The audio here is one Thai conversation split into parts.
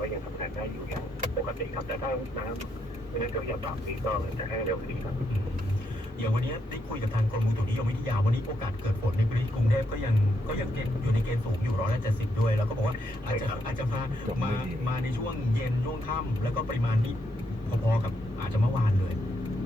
ว่ายังทำงานได้อยู่อย่างปกติครับแต่ถ้าน้ำไม่ได้เกิดยาปรับนี่ก็จะแห้งเร็วขึ้นครับอย่างวันนี้ได้คุยกับทางกรมอุตุนิยมวิทยาวันนี้โอกาสเกิดฝนในพื้นที่กรุงเทพก็ยังก็ยังเกณฑ์อยู่ในเกณฑ์สูงอยู่ร้อยละเจ็ดสิบด้วย แล้วก็บอกว่าอาจจะใช่ครับอาจจะมามามาในช่วงเย็นช่วงค่ำแล้วก็ปริมาณนี้พอๆกับอาจจะเมื่อวานเลย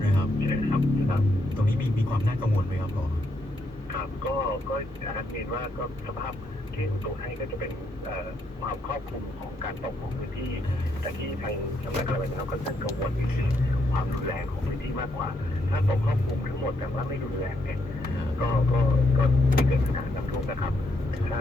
นะครับใช่ครับครับ ตรงนี้มีมีความน่ากังวลไหมครับหมอครับก็ก็อาจเรียนว่าก็สภาพ ที่ตรงให้ก็จะเป็นความครอบคลุมของการตกของพื้นที่ แต่ที่ทางสำนักการระบายน้ำก็จะกังวลอยู่ที่ความรุนแรงของพื้นที่มากกว่า ถ้าตกครอบคลุมทั้งหมดแต่ว่าไม่รุนแรงเนี่ยก็ก็ก็ไม่เกิดปัญหาน้ำท่วมนะครับถ้า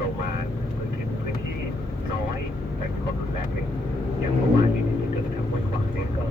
ลงมาพื้นที่พื้นที่น้อยแต่ก็รุนแรงเนี่ยอย่างเมื่อวานนี้ที่เกิดทางห้วยขวางเนี่ยก็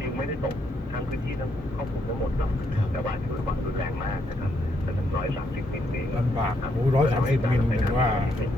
จริงไม่ได้ตกทั้งพื้นที่ทั้งครอบคลุมทั้งหมดหรอกแต่ว่าถือว่ารุนแรงมากนะครับ แต่ถึงร้อยสามสิบมิลเองลำบากโอ้ร้อยสามสิบมิลถึงว่า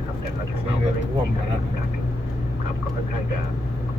ครับแต่ก็ถือว่าไม่ได้ท่วมครับก็ค่อนข้างจะ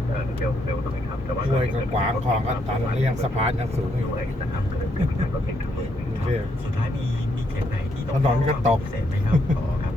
เอ่อเร็วเร็วหน่อยครับแต่ว่าห้วยก็ขวางคลองก็ตันแล้วยังสะพานยังสูงอยู่ด้วยนะครับก็เลยเกิดการรถติดทั้งหมดกรุงเทพสุดท้ายมีมีเขตไหนที่ต้องถนนก็ตกพิเศษไหมครับหมอครับ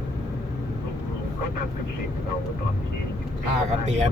ก็ตามกับเสียงเราตอนที่ท่ากระเตียน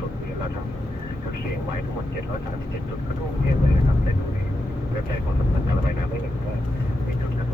สุดเนี่ยเราทำกับเสียงไว้ทั้งหมด737จุดทั่วประเทศเลยนะครับในตรงนี้เว็บไซต์ของสำนักการระบายน้ำไม่เห็นว่า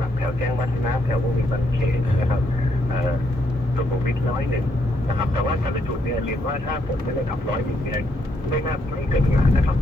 มีจุดหลักๆแถวแจ้งวัฒนะแถววงเวียนบางเขนนะครับเอ่อสุขุมวิทร้อยหนึ่งนะครับ แต่ว่าแต่ละจุดเนี่ยเรียนว่าถ้าฝนไม่ได้ขับร้อยมิลเนี่ยไม่น่าไม่เกิดปัญหานะครับ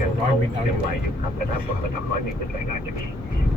ยังร้อยมิลเอาอยู่ยังไหวอยู่ครับ แต่ถ้าฝนมาทำร้อยมิลเป็นรายงานจะมี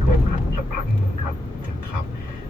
ท่วมขังสักพักหนึ่งครับครับ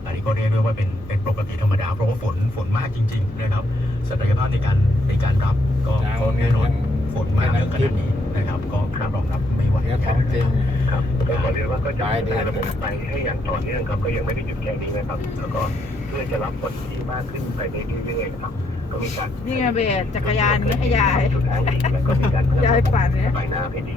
อันนี้ก็เรียกได้ว่าเป็นเป็นปกติธรรมดา เพราะว่าฝนฝนมากจริง ๆ นะครับศักยภาพในการในการรับก็ยังก็แน่นอนยังฝนมาเยอะขนาดนี้นะครับ ก็รองรับ ไม่ไหวเนี่ยของจริง ครับก็ขอเรียนว่าก็จะปลายเดือนระบบไปให้อย่างต่อเนื่องครับก็ยังไม่ได้หยุดแค่นี้นะครับ แล้วก็เพื่อจะรับฝนที่มากขึ้นไปเรื่อยๆนะครับก็มีการนี่ไงเบสจักรยานนี่ให้ยายจุดอ้างอิงแล้วก็มีการเพิ่มยายปั่นเนี่ยใบหน้าให้ดี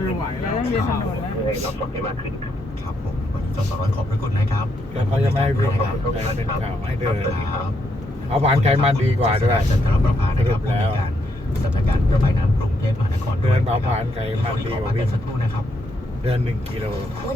ขึ้นแล้วต้องเรียนถนนแล้ว เพื่อให้รับฝนได้มากขึ้นครับครับผมวันนี้จสร้อยขอบพระคุณนะครับแล้วเขาจะไม่ให้วิ่งครับแต่เป็นข่าวให้เดินครับเอาหวานไขมันดีกว่าด้วย จันทรประภานะครับสรุปแล้ว ผู้มีการ สำนักการระบายน้ำกรุงเทพมหานครเดินเบาผ่านไขมันดีกว่าวิ่งสักครู่นะครับ เดินหนึ่งกิโล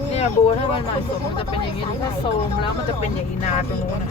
เนี่ยบูถ้ามันหน่อยฝนมันจะเป็นอย่างนี้ถ้าโซมแล้วมันจะเป็นอย่างนี้นานตรงนู้นน่ะ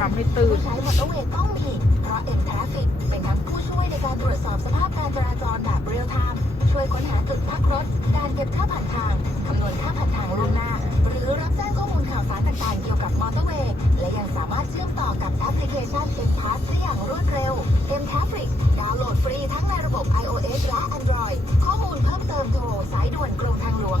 ทำให้ตื่นผู้ใช้มอเตอร์เวย์ต้องมีเพราะ M Traffic เป็นทั้งผู้ช่วยในการตรวจสอบสภาพการจราจรแบบเรียลไทม์ช่วยค้นหาจุดพักรถ การเก็บค่าผ่านทางคำนวณค่าผ่านทางล่วงหน้า หรือรับแจ้งข้อมูลข่าวสารต่างๆเกี่ยวกับมอเตอร์เวย์ และยังสามารถเชื่อมต่อกับแอปพลิเคชัน M Pass ได้อย่างรวดเร็ว M Traffic ดาวน์โหลดฟรีทั้งในระบบ iOS และ Android ข้อมูลเพิ่มเติมโทร สายด่วนกรมทางหลวง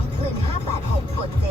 1586 กด7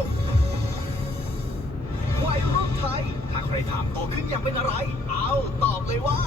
วัยรุ่นไทย ถ้าใครถามโตขึ้นอยากเป็นอะไร เอาตอบเลยว่า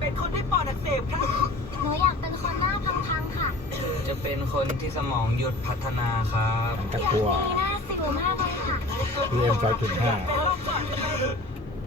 เป็นคนที่ปอดอักเสบครับหนูอยากเป็นคนหน้าพังๆค่ะ จะเป็นคนที่สมองหยุดพัฒนาครับตะอยากกัว มีหน้าสิวมากเลยค่ะ PM 2.5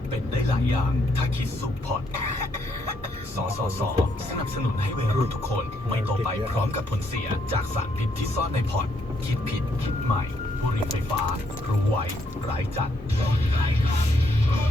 เป็นได้หลายอย่าง ถ้าคิดสุขพอดสสส สนับสนุนให้วัยรุ่นทุกคน ไม่โตไปพร้อมกับผลเสียจากสารพิษที่ซ่อนในพอดคิดผิดคิดใหม่บุหรี่ไฟฟ้า รู้ไว้ร้ายจัดคือ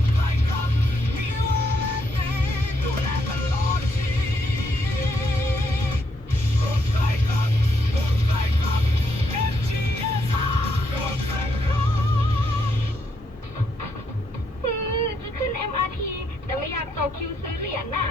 คิวซื้อเหรียญน่ะ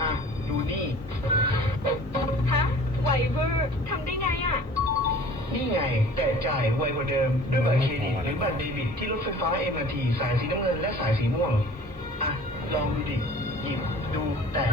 อะ ดูนี่ ฮะไหวเวอร์ทำได้ไงอะ นี่ไงแจกจ่ายไวกว่าเดิม ด้วยบัตรเครดิตหรือบัตรเดบิตที่รถไฟฟ้า MRT สายสีน้ำเงินและสายสีม่วง อะ ลองดูดิ หยิบ ดูแตะ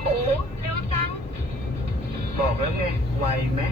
โหเร็วจัง บอกแล้วไง ไวไหม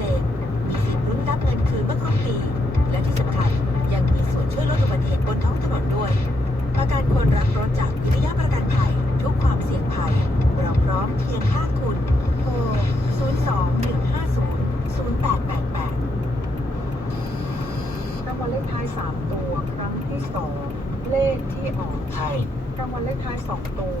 รางวัลเลขท้าย3ตัวครั้งที่2เลขที่ออกให้รางวัลเลขท้าย2ตัว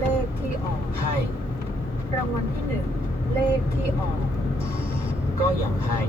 เลขที่ออกให้ รางวัลที่1เลขที่ออก ก็ยังให้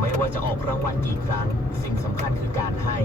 ไม่ว่าจะออกรางวัลกี่ครั้ง สิ่งสำคัญคือการให้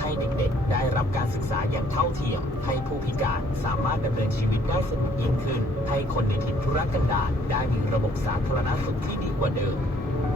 ให้เด็กๆ ได้รับการศึกษาอย่างเท่าเทียม ให้ผู้พิการสามารถดำเนินชีวิตได้สนุกยิ่งขึ้น ให้คนในถิ่นธุรกันดารได้มีระบบสาธารณสุขที่ดีกว่าเดิม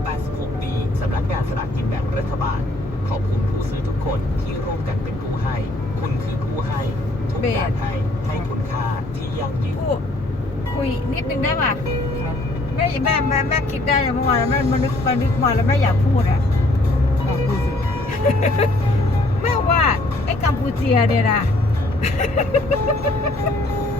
86 ปี สำนักงานสลากกินแบ่งรัฐบาล ขอบคุณผู้ซื้อทุกคนที่ร่วมกันเป็นผู้ให้ คุณคือผู้ให้ทุกการให้ให้คุณค่าที่ยั่งยืนพูดคุยนิดนึงได้ป่ะแม่แม่แม่แม่คิดได้นะเมื่อวานแม่มันนึกมานึกมาแล้วแม่อยากพูดอะเอาพูดสิแม่ว่าไอ้กัมพูเชียเนี่ยนะ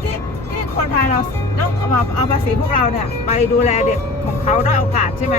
ที่ที่คนไทยเราต้องเอามาเอาภาษีพวกเราเนี่ยไปดูแลเด็กของเขาได้โอกาสใช่ไหม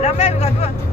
แล้วแม่มีความคิดว่าแล้ว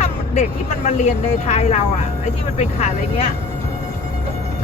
ถ้าเด็กที่มันมาเรียนในไทยเราอะไอ้ที่มันเป็นขาดอะไรเงี้ย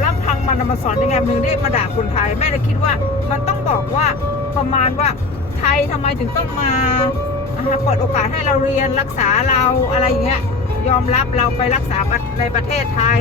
รับพังมันมาสอนยังไงมึงได้มาด่าคนไทยแม่เลยคิดว่ามันต้องบอกว่าประมาณว่าไทยทำไมถึงต้องมาเปิดโอกาสให้เราเรียนรักษาเราอะไรอย่างเงี้ยยอมรับเราไปรักษาในประเทศไทย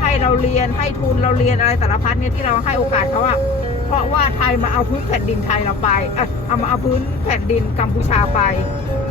ให้เราเรียนให้ทุนเราเรียนอะไรสารพัดเนี่ยที่เราให้โอกาสเขาอะเพราะว่าไทยมาเอาพื้นแผ่นดินไทยเราไปเอยเอามาเอาพื้นแผ่นดินกัมพูชาไป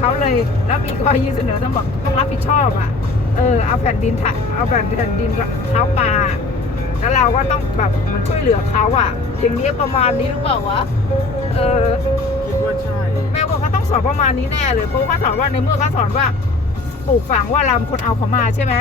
เขาเลย แล้วมีข้อยื่นเสนอต้องบอกต้องรับผิดชอบอะเออเอาแผ่นดินไทยเอาแผ่นแผ่นดินเท้าป่าแล้วเราก็ต้องแบบเหมันช่วยเหลือเขาอะอย่างนี้ยประมาณนี้หรือเปล่าวะ เออคิดว่าใช่แม่ว่าเขาต้องสอนประมาณนี้แน่เลยเพราะเขาสอนว่าในเมื่อเขาสอนว่าปลูกฝังว่าเราเป็นคนเอาเขามาใช่ไหม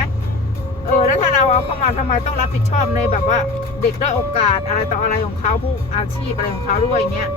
เออแล้วถ้าเราเอาเข้ามาทำไมต้องรับผิดชอบในแบบว่าเด็กได้อยโอกาสอะไรต่ออะไรของเขาผู้อาชีพอะไรของเขาด้วยอย่างเงี้ย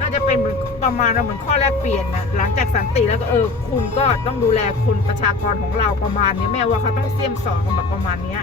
น่าจะเป็นเหมือนประมาณเราเหมือนข้อแลกเปลี่ยนนะหลังจากสันติแล้วก็เออคุณก็ต้องดูแลคนประชากรของเราประมาณเนี้ยแม่ว่าเขาต้องเสี่ยมสอนกันแบบประมาณเนี้ย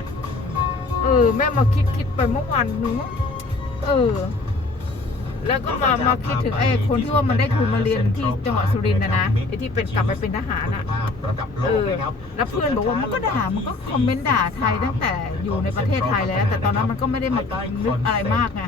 เออ แม่มาคิดคิดไปเมื่อวันหนึงว่าเออ แล้วก็มามาคิดถึงไอ้คนที่ว่ามันได้ทุนมาเรียนที่จังหวัดสุรินทร์นะนะไอ้ที่เป็นกลับไปเป็นทหารอะระดับโลกนะครับแล้วเพื่อนบอกว่ามันก็ด่ามันก็คอมเมนต์ด่าไทยตั้งแต่อยู่ในประเทศไทยแล้ว แต่ตอนนั้นมันก็ไม่ได้มานึกอะไรมากไง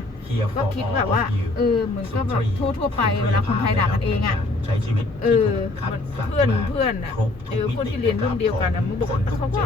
ก็คิดแบบว่า เออเหมือนก็แบบทั่วๆไปเวลาคนไทยด่ากันเองอะใช้ชีวิตเออมันเพื่อนเพื่อนอะเออเพื่อนที่เรียนรุ่นเดียวกันอะมึงบอกว่าเขาก็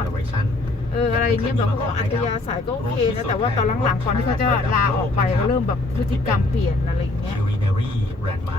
เอออะไรเงี้ยแบบเขาอัธยาศัยก็โอเคนะแต่ว่าตอนหลังๆก่อนที่เขาจะลาออกไปเขาเริ่มแบบพฤติกรรมเปลี่ยนอะไรเงี้ย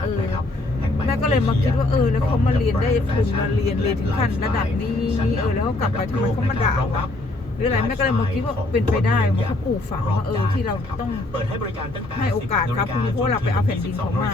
เออแม่ก็เลยมาคิดว่าเออแล้วเขามาเรียนได้คุณมาเรียนเรียนถึงขั้นระดับนี้เออแล้วเขากลับไปทำไมเขามาด่าวะ หรืออะไรแม่ก็เลยมาคิดว่าเป็นไปได้ว่าเขาปลูกฝังว่าเออที่เราต้องเปิดให้บริการตั้งแต่ให้โอกาสครับเพราะเราไปเอาแผ่นดินเขามา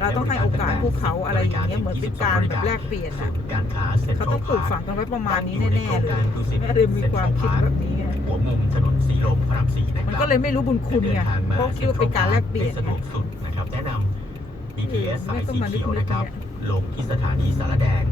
เราต้องให้โอกาสพวกเขาอะไรอย่างเงี้ยเหมือนเป็นการแบบแลกเปลี่ยนอะการค้าซ็นทเขารัลต้องปลูกฝังกันไว้ประมาณนี้แน่ๆเลยแม่เลยมีความคิดแบบนี้ไงหัวมุมถนนสีลมพระรามสี่นะครับมันก็เลยไม่รู้บุญคุณไงเพราะคิดว่าเป็นการแลกเปลี่ยนสะดไงวกสุดนะครับแนะนำ BTS สายแม่ก็สีมานึกเขียวๆนะครับเนี่ยลงที่สถานีสารแดง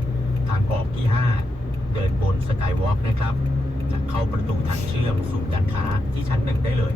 ทางออกที่ 5 เดินบนสกายวอล์กนะครับ จะเข้าประตูทางเชื่อมสู่การค้าที่ชั้นหนึ่งได้เลย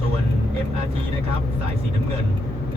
ส่วน MRT นะครับสายสีน้ำเงิน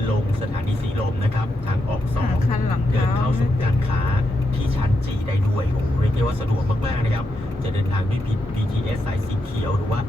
ลงสถานีสีลมนะครับ ทางออกสองคันหลังเดินเท้าเข้าสู่การค้าที่ชั้น G ได้ด้วยโอ้โหเรียกได้ว่าสะดวกมากๆนะครับ จะเดินทางด้วย BTS สายสีเขียว หรือว่า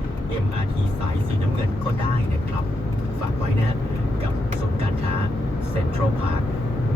MRT สายสีน้ำเงินก็ได้นะครับ ฝากไว้นะกับศูนย์การค้า Central Park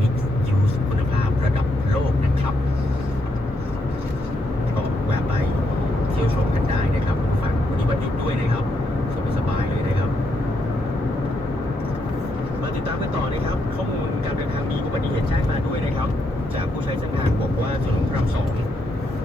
Mixed Use คุณภาพระดับโลกนะครับ ก็แวะไปเที่ยวชมกันได้นะครับคุณผู้ฟังวันนี้วันหยุดด้วยนะครับสบายๆเลยนะครับ มาติดตามกันต่อนะครับ ข้อมูลการเดินทางมีอุบัติเหตุแจ้งมาด้วยนะครับ จากผู้ใช้เส้นทางบอกว่าถนนพระรามสอง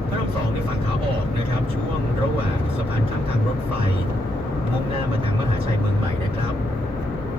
พระรามสองในฝั่งขาออกนะครับ ช่วงระหว่างสะพานข้ามทางรถไฟมุ่งหน้ามาทางมหาชัยเมืองใหม่นะครับ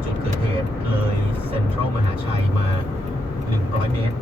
จุดเกิดเหตุเลยเซ็นทรัลมหาชัยมา 100 เมตร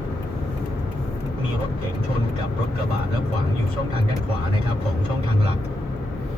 มีรถเก๋งชนกับรถกระบะและขวางอยู่ช่องทางด้านขวานะครับ ของช่องทางหลัก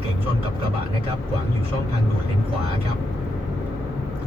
เก๋งชนกับกระบะนะครับ ขวางอยู่ช่องทางด่วนเลนขวาครับ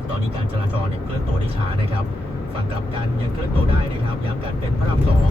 ตอนนี้การจราจรเนี่ยเคลื่อนตัวได้ช้านะครับฝั่งกลับกันยังเคลื่อนตัวได้นะครับย้ำกันเป็นพระรามสอง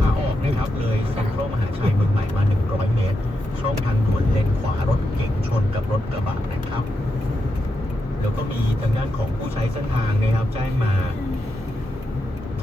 ขาออกนะครับ เลยเซ็นทรัลมหาชัยเมืองใหม่มา 100 เมตร ช่องทางด่วนเลนขวารถเก๋งชนกับรถกระบะนะครับ แล้วก็มีทางด้านของผู้ใช้เส้นทางนะครับแจ้งมา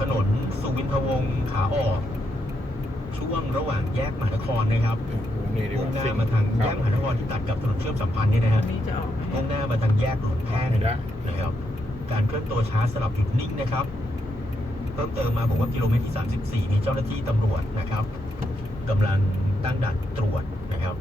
ถนนสุวินทวงศ์ขาออก ช่วงระหว่างแยกมหานครนะครับนี่ดีกมุ่งว่าหน้าสิ่งมาทางคแยรับกมหานครที่ตัดกับถนนเชื่อมสัมพันธ์เนี่ยนะฮะอันนี้จะออกไหมมุ่งหน้ามาทางแยกหลวงแพ่งไม่ได้นะครับ การเคลื่อนตัวช้าสลับหยุดนิ่งนะครับ เพิ่มเติมมาบอกว่ากิโลเมตรที่ 34 มีเจ้าหน้าที่ตำรวจนะครับกำลังตั้งด่านตรวจนะครับ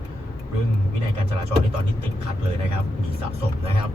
เรื่องวินัยการจราจรในตอนนี้ติดขัดเลยนะครับ มีสะสมนะครับ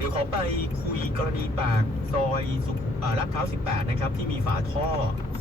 เดี๋ยวขอไปคุยกรณีปากซอยสุขอ่าลาดพร้าว18 นะครับ ที่มีฝาท่อ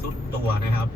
สุดตัวนะครับ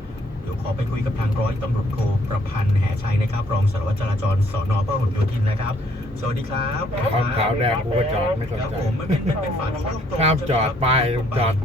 เดี๋ยวขอไปคุยกับทางร้อยตำรวจโทประพันธ์แหชัยนะครับ รองสารวัตรจราจรสอนอพหลโยธินนะครับ สวัสดีครับขาวขาวแดงกูก็จอดไม่สนครับใจผมมันเป็นมันเป็นฝาท่อตรงห้ามจอดป้ายจอด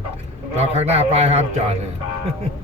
จอดข้างหน้าป้ายห้ามจอดเลย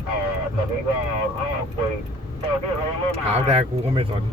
เอ่อตอนนี้ก็เขาคุยเจ้าที่เขายังไม่มาขาวแดงกูก็ไม่สน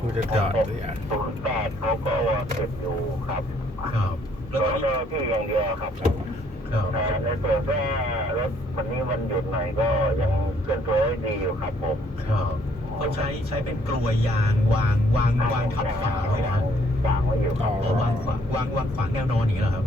กูจะจอดที่อะศูนย์แปดเขาก็ติดอยู่ครับ ครับ แล้วรตอนอนี้เจ้าที่อย่างเดียวครับครับแต่ในส่วนว่ารถวันนี้วันหยุดหน่อยก็ยังเคลื่อนตัวได้ดีอยู่ครับผมครับเขาใช้ใช้เป็นกลวยยางวางวางวางทับฝาไว้นะวางไว้อยู่ครับอ๋อวางขวางวางวางขวางแนวนอนอย่างนี้เหรอครับ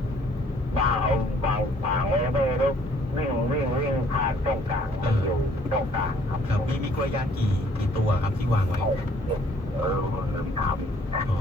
วางเอาวางวางไว้ไม่รู้วิ่งวิ่งวิ่งผ่านช่องกลางมันอยู่ช่องกลางครับครับมีมีกลวยยางกี่กี่ตัวครับที่วางไว้ เอาเออลืมถามอ๋อ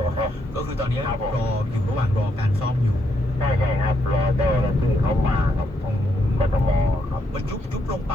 ก็คือตอนนี้รออยู่ระหว่างรอการซ่อมอยู่ใช่ใช่ครับ รอเจ้าหน้าที่เขามาครับของกทมครับมันยุบยุบลงไป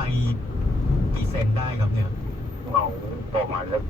กี่เซนได้ครับเนี่ยเงาประมาณแล้ว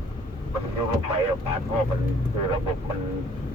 มันยุบลงไปแล้วปาดท่อมันคือระบบมัน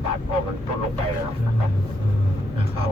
ปาดท่อมันทุดลงไปแล้วนะครับอืมนะครับ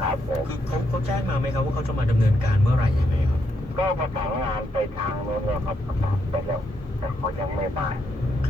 ครับผมคือเขาเขาแจ้งมาไหมครับว่าเขาจะมาดำเนินการเมื่อไหร่ยังไงครับ ก็ประสานงานไปทางโน้นแล้วครับประสานไปแล้วแต่เขายังไม่มา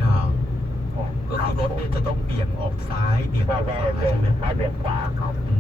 ครับ ก็คือรถเนี่ยจะต้องเบี่ยงออกซ้ายเบี่ยงอก็อกขได้วาเดิใช่นไหมซ้ายเดินขวาครับอื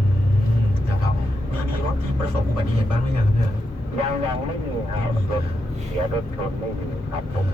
มนะครับมีมีรถที่ประสบอุบัติเหตุบ้างหรือยังครับเนี่ยยังยังไม่มีครับรถเสียรถชนไม่มีครับผม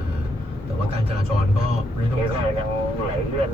แต่ว่าการจราจรก็ไม่ต้องนี่ก็ยังไหลเลื่อน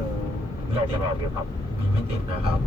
ได้ตลอดอยู่ครับ มีไม่ติดนะครับ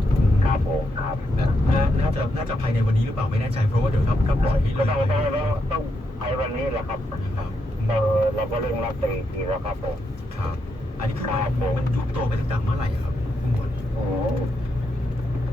ครับผมครับน่าน่าน่าจะน่าจะภายในวันนี้หรือเปล่าไม่แน่ใจเพราะว่าเดี๋ยวถ้าถ้าปล่อยให้เลก็ยต้องต้องต้องต้องไปวันนี้แหละครับครับเราเราก็เร่งรัดไปอีกทีแล้วครับผมครับ อันนี้คือมันยุบตัวไปตั้งแต่เมื่อไหร่อะครับผู้หมวดโอ้โห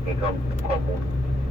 นี่ก็ข้อมูล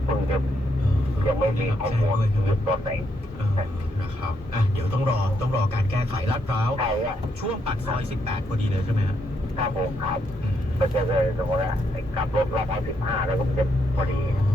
เพิ่งจะเอ่อยังไม่มีข้อมูลด้วยใช่ไหมอยู่ตอนไหนเออนะครับอะเดี๋ยวต้องรอต้องรอการแก้ไขลาดพร้าวใช่อะช่วงปากซอย 18 พอดีเลยใช่ไหมฮะครับผมครับอืมก็จะเลยสมมติว่าไอ้กลับรถลาดพร้าวสิบห้าแล้วก็มันจะพอดีอ๋อ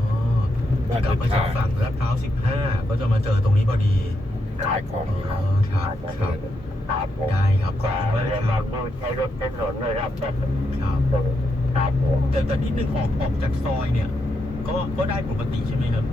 บ้านกลัเด็บดมาขาจากฝั่งลาดพร้าว 15 ก็จะมาเจอตรงนี้พอดีขายของอยู่อ๋อครับครับ ครับผมได้ครับขกอบว่าคุณเรามากจะคมารับใช้รถใช้ถนนเลยครับแบบครับ ครับผมแต่แต่นิดนึงออกออกจากซอยเนี่ย ก็ก็ได้ปกติใช่ไหมครับ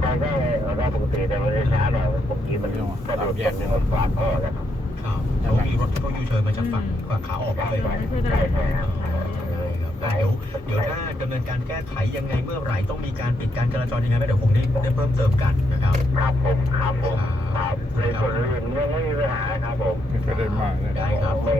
ใช่ได้ได้ปกติแต่มันจะช้าหน่อยบางทีมันกระโดดตรงนึงมันฟาดท่อแล้วครับ ครับแล้วมีรถที่เขายูเทิร์นมาจากฝั่งฝั่งขาออกใช่ด้วยใช่ใช่คอ๋รับอได้ครั บได้เดี๋ยวเดี๋ยวถ้าดำเนินการแก้ไขยังไงเมื่อไหร่ต้องมีการปิดการจราจรยังไงไหมเดี๋ยวคงได้ได้เพิ่มเติมกันนะครับครับผมครับผมครับเลยคนอื่นยังไม่มีปัญหาครับผมไม่เคยได้มากเลยได้ครับไม่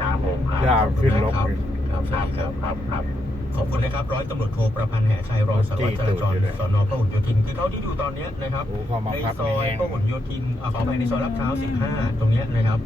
ครับผมครับยาวขึ้นลบครับเลยครับสควัรัสบดีครับครับครับขอบคุณนะครับร้อยตำรวจโทประพันธ์แห่ชัยรองสารวัตรจราจรสนพหลโยธิน คือเท่าที่ดูตอนเนี้ยนะครับโอ้เข้ามาในพักซในอยแห้งพหลโยธินอ่าขออภัยในซอยลาดพร้าว15 ตรงเนี้ยนะครับ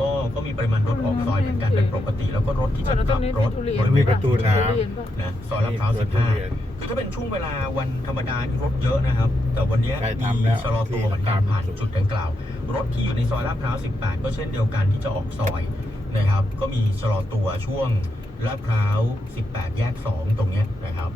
ก็ก็มีปริมาณรถออกซอยเหมือนกันเป็นปกติ แล้วก็รถที่จะแล้วกตรลังบนี้รถทุเรียนบริเวมีณประตูน้ทุเรียนปะนะซอยลาดพร้าวมีทุเรียน15คือถ้าเป็นช่วงเวลาวันธรรมดานี่รถเยอะนะครับ แต่วันเนี้ยใกล้มีทำแล้วชะลอตัวเหมือนกันผ่านจุดดังกล่าว รถที่อยู่ในซอยลาดพร้าว18 ก็เช่นเดียวกันที่จะออกซอยนะครับ ก็มีชะลอตัวช่วงลาดพร้าว 18 แยก 2 ตรงเนี้ยนะครับ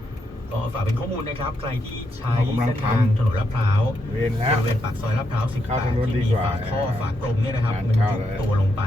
ก็ฝากเป็นข้อมูลนะครับ ใครที่ใช้เส้นทางถนนลาดพร้าวเวียนบแล้วริเวณปากซอยลาดพร้าวเข้าทาง18นู้นที่ดีมีกว่าฝาท่อฝากลมเนี่ยนะครับงานมันเข้ายุบเลยตัวลงไป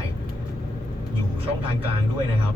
อยู่ช่องทางกลางด้วยนะครับ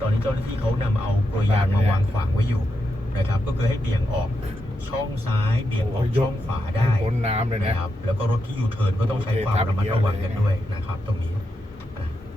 ตอนนี้เจ้าหน้าที่เขานำเอากลวยยางมาวางขวางไว้อยู่นะครับ ก็คือให้เบี่ยงออกช่องซ้ายเบี่ยงออกช่องขวาได้พ้นน้ำเลยนะนะครับ แล้วก็รถที่ยูเทิร์นก็ต้องใช้ความระมัดระวังกันด้วยนะครับ ตรงนี้อะ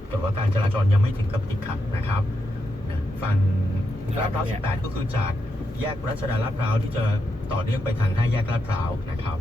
แต่ว่าการจราจรยังไม่ถึงกับติดขัดนะครับนะฝั่งลาดพร้าว18 ก็คือจาก แยกรัชดาลาดพร้าวที่จะต่อเนื่องไปทางห้าแยกลาดพร้าวนะครับ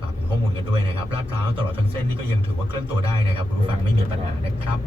ฝากเป็นข้อมูลกันด้วยนะครับลาดพร้าวตลอดทั้งเส้นนี่ก็ยังถือว่าเคลื่อนตัวได้นะครับคุณผู้ฟังไม่มีปัญหานะครับ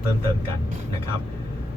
เพิ่มเติมกันนะครับ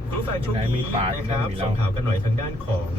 คุณผู้ฟังช่วงนี้นะครับส่งข่าวกันหน่อยทางด้านของ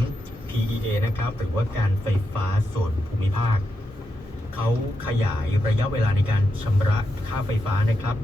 PEA นะครับหรือว่าการไฟฟ้าส่วนภูมิภาคเขาขยายระยะเวลาในการชำระค่าไฟฟ้านะครับ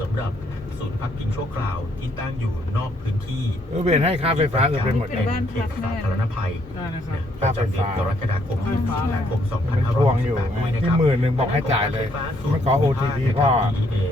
สำหรับ ศูนย์พักพิงชั่วคราวที่ตั้งอยู่นอกพื้นที่เออเบนให้ค่าไฟฟ้าเออเป็นหมดเป็เลนยบ้านเขพัตกสาแน่ธารณภัยได้นะครับค่าไฟฟ้าประจำเดือนกรกฎาคมถึงสิงหาคมมันทวงอยู่ไง2568ด้วยนะคที่รับหมื่นหนึ่งบอกให้จ่ายเลยมันขอ OTP พ่อ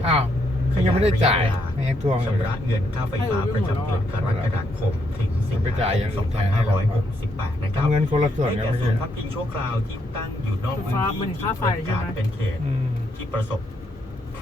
อ้าวเขายังไม่ได้จ่ายไม่ให้ทวงเลยชำระเงินค่าไฟฟ้าประจำเดือนกรกฎาคมถึงสิงมันไปหาจ่ายคอย่างมอื่นแทนให้เรา2568นะครับ ทำเงินคนละส่วนให้กันแก่ไม่ศูใช่นย์พักพิงชั่วคราวที่ตั้งอยู่นอกพื้นที่ไฟฟ้ามันที่ค่าไฟประใช่กาศไหมเป็นเขต อืม ที่ประสบ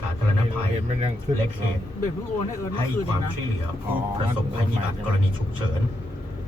สาธารณภัยเห็นมันยังขึ้นและเขตเบรกเพิ่งโอนให้เอิร์นให้เมื่อคืนความนะช่วยเหลืออ๋อผู้ประสบภัยพิบัติกรณีฉุกเฉิน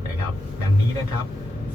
นะครับ ดังนี้นะครับ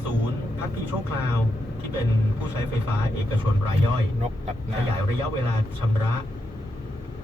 ศูนย์พักพิงชั่วคราวที่เป็นผู้ใช้ไฟฟ้าเอกชนรายย่อย นกตัดหขน้ายายระยะเวลาชำระ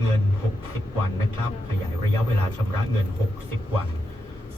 เงิน 60 วันนะครับ ขยายระยะเวลาชำระเงิน 60 วัน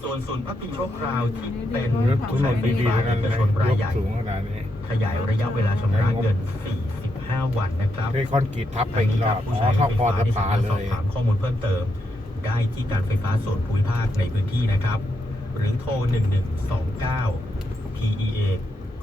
ส่วนศูนย์พักพิงชั่วคราวที่เป็นรถทุผู้นใช้นไฟดีฟ้าๆนั่เอนกเลยชนรายยกใหญ่ สูงขนาดนี้ขยายระยะเวลาชำระเงิน 45วันนะครับเทคอนกรีตทับไปทางอีกนี้รคอรับบผู้อ๋อใช้ไฟเข้าคอฟ้าสะที่พาสานมารถเลสอบย ถามข้อมูลเพิ่มเติม ได้ที่การไฟฟ้าส่วนภูมิภาคในพื้นที่นะครับ หรือโทร 1129 PEA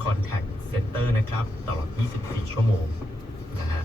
Contact Center นะครับ ตลอด 24 ชั่วโมงนะฮะ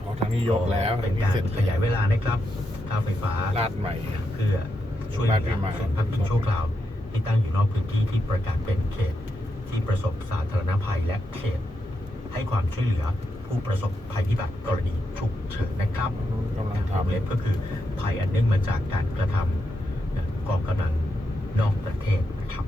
อ๋อทางนี้ยกแล้วเป็นทางนี้การเสร็จขยายเวลานะครับค่าไฟฟ้า ลาดใหม่ เพื่อช่วยเหลืลาดปีอใหม่ศูนย์พักพิงชั่วคราวที่ตั้งอยู่นอกพื้นที่ที่ประกาศเป็นเขต ที่ประสบสาธารณภัยและเขต ให้ความช่วยเหลือ ผู้ประสบภัยพิบัติกรณีฉุกเฉินนะครับกำลังวงเล็บทำก็คือภัยอันเนื่องมาจากการกระทำนะกองกำลังนอกประเทศนะครับ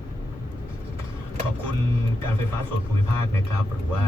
ขอบคุณการไฟฟ้าส่วนภูมิภาคนะครับ หรือว่า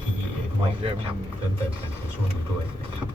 PEA ด้วยนะครับเพิ่มเติมกันในช่วงนี้ด้วยนะครับ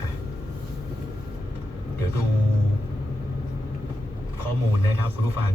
อะเดี๋ยวดูข้อมูลนะครับคุณผู้ฟัง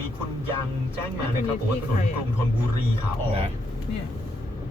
มีคุณยังแจ้งมานะครับบอกว่าถนนกรุงธนบุรีขาออกนะเนี่ย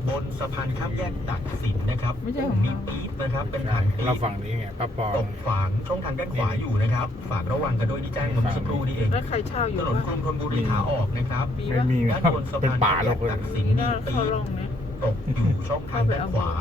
บนสะพานข้ามแยกตักสินนะครับไม่ใช่ของเรามีปี๊บนะครับเป็นทางปี๊เราบฝั่งนี้ไงป้าปอตกขวางช่องทางด้านขวาอยู่นะครับ ฝากระวังกันด้วยที่แจ้งมาเมื่อสักครู่นี้เองแล้วใครเช่าอยู่ถนนกรุงธนบุรีขาออกนะครับปีไม่ว่ามีด้านบนสะเป็นพานป่าข้ามแยเรากคนตักสินปีหมีน้าปี๊เข้าบร่องนะ ตกอยู่ช่องทางด้านขวา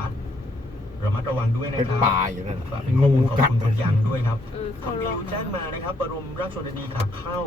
ระมัดระวังด้วยนะเป็นครับป่าอยู่นั่นฝากเป็นข้องูมูลของกัดคุณคุณยังด้วยครับเออคุเข้าณร่วิองวแจ้งมานะครับบรมราชชนนีขาเข้า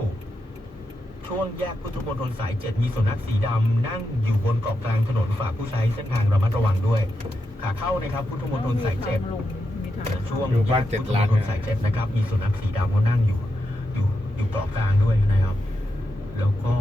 ช่วงแยกพุทธมณฑลสายเจ็ดมีสุนัขสีดำนั่งอยู่บนเกาะกลางถนนฝากผู้ใช้เส้นทางระมัดระวังด้วย ขาเข้านะครับพุทธมณฑลสายเจ็ดมีทงลงมีทางช่วงอยู่แยบ้านกเจ็ดพุทธมล้านณฑลสายเจ็ดนะครับ มีสุนัขสีดำเขานั่งอยู่ อยู่อยู่เกาะกลางด้วยนะครับ แล้วก็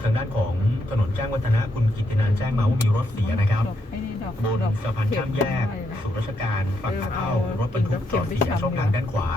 ทางด้านของถนนแจ้งวัฒนะคุณกิตตินันแจ้งมาว่ามีรถเสียนะครับดอกไอ้นี่ดอกบนดอกสะพานข้ามแยกเข็มศูนย์ราชการฝั่งขาเข้ารถบรรทุกจอดเสียช่องทางด้านขวา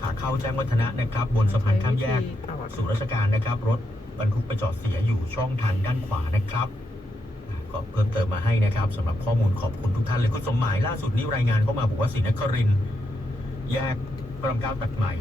ขาเข้าแจ้งวัฒนะนะครับ บนสะพานข้ามแยก ศูนย์ราชการนะครับ รถบรรทุกไปจอดเสียอยู่ช่องทางด้านขวานะครับอ่าก็เพิ่มเติมมาให้นะครับสำหรับข้อมูลขอบคุณทุกท่านเลยคุณสมหมายล่าสุดนี่รายงานเข้ามาบอกว่าศรีนครินทร์แยกพระรามเก้าตัดใหม่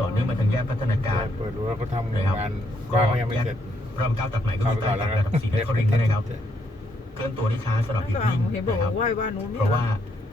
ต่อเนื่องมาทางแยกพัฒนาการเปิดดูว่าเขาทำนะครับงานก็บ้านเขายังไม่เสร็จพระรามเก้าตัดใหม่ก็เข้าคือไปก่ใกล้อนแล้วกับระดับศรีนครินทร์ด้วยนะครับเคลื่อนตัวที่ช้าสำหรับหยุดนิ่งเห็นบอกนะครับว่าไหว้บ้านนู้นเพราะว่า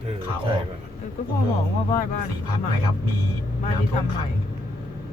เออขาออกใช่ป่ะเออก็พ่อบอกว่าไหว้บ้านสี่พันใหม่นะครับ มีบ้านที่น้ำท่วมทำใหม่ขัง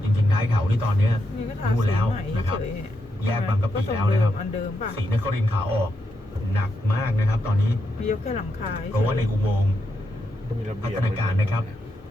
จริงๆท้ายเขาที่ตอนเนี้ย นี่ก็ทานู่นสีแล้วใหม่นะครับ เฉยๆเนี่ยแยกบางกะปิก็ทรงแล้วนะครับเดิมอันเดิมป่ะศรีนครินทร์ขาออก หนักมากนะครับ ตอนนี้มียกแค่หลังคาเพราะว่าในอุโมงค์ ก็มีระเบียบพัฒนาการนะครับ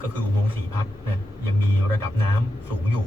ก็คืออุโมงค์สีพัดเนี่ยยังมีระดับน้ำสูงอยู่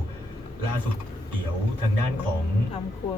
ล่าสุดเดี๋ยวทางด้านของ ทำครัว